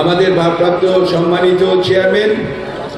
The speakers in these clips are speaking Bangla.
আমাদের ভারপ্রাপ্ত সম্মানিত চেয়ারম্যান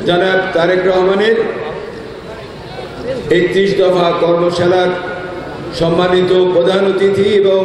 জনাব তারেক রহমানের একত্রিশ দফা কর্মশালার সম্মানিত প্রধান অতিথি এবং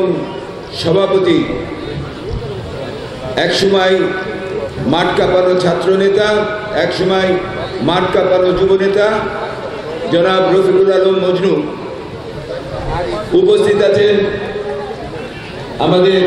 সভাপতি, একসময় মাঠ কাঁপানো ছাত্রনেতা, একসময় মাঠ কাঁপানো যুবনেতা জনাব রফিকুল আলম মজনু উপস্থিত আছেন আমাদের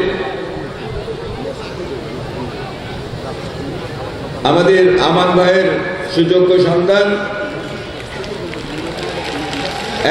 আমাদের আমান ভাইয়ের সুযোগ্য সন্তান।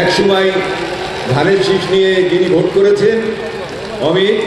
একসময় ধানের শীষ নিয়ে যিনি ভোট করেছেন, অমিত,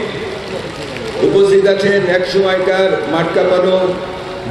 উপস্থিত আছেন এক সময়কার মাঠ কাঁপানো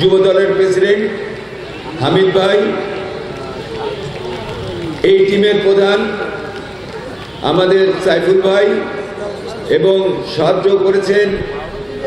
যুব দলের প্রেসিডেন্ট হামিদ ভাই। এই টিমের প্রধান আমাদের সাইফুল ভাই এবং সাহায্য করেছেন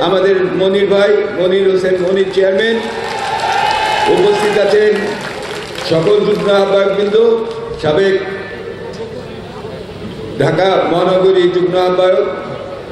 আমাদের মনির ভাই, মনির হোসেন, মনির চেয়ারম্যান। উপস্থিত আছেন সকল যুগ্ম আহ্বায়কবৃন্দ, সাবেক ঢাকা মহানগরী যুগ্ম আহ্বায়ক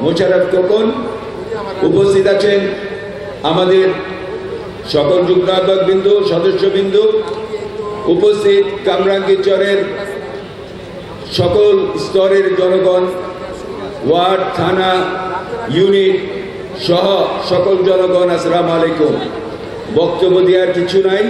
মোশারফ খোকন, উপস্থিত আছেন আমাদের সকল যুগ্ম আহ্বায়কবৃন্দ, সদস্যবৃন্দ, উপস্থিত কামরাঙ্গি চরের সকল স্তরের জনগণ, ওয়ার্ড, থানা, ইউনিট সহ সকল জনগণ, আসসালামু আলাইকুম। বক্তব্য দেওয়ার কিছু নাই।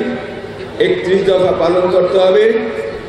একত্রিশ দফা পালন করতে হবে।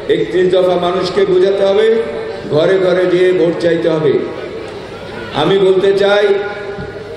একত্রিশ দফা মানুষকে বোঝাতে হবে। ঘরে ঘরে গিয়ে ভোট চাইতে হবে। আমি বলতে চাই,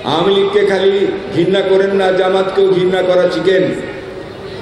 আওয়ামী লীগকে খালি ঘৃণা করেন না, জামাতকেও ঘৃণা করা শিখেন।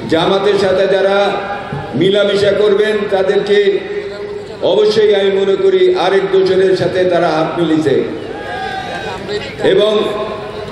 জামাতের সাথে যারা মিলামিশা করবেন, তাদেরকে অবশ্যই আমি মনে করি আরেক দোষরের সাথে তারা হাত মিলিয়েছে এবং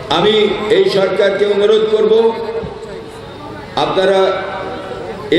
আমি এই সরকারকে অনুরোধ করব আপনারা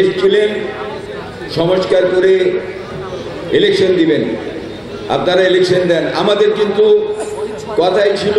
এসছিলেন সংস্কার করে ইলেকশন দিবেন। আপনারা ইলেকশন দেন। আমাদের কিন্তু কথাই ছিল,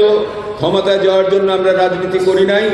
ক্ষমতা যাওয়ার জন্য আমরা রাজনীতি করি নাই।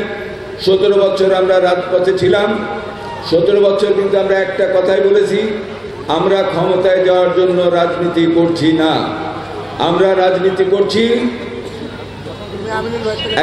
সতেরো বছর আমরা রাজপথে ছিলাম। সতেরো বছর কিন্তু আমরা একটা কথাই বলেছি, আমরা ক্ষমতায় যাওয়ার জন্য রাজনীতি করছি না। আমরা রাজনীতি করছি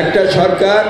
একটা সরকার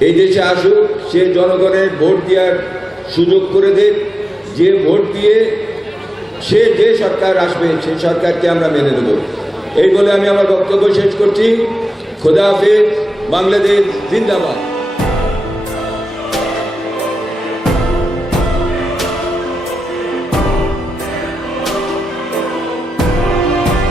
এই দেশে আসুক, সে জনগণের ভোট দেওয়ার সুযোগ করে দে যে ভোট দিয়ে সে যে সরকার আসবে সেই সরকারকে আমরা মেনে নেব। এই বলে আমি আমার বক্তব্য শেষ করছি। খোদা হাফেজ, বাংলাদেশ জিন্দাবাদ।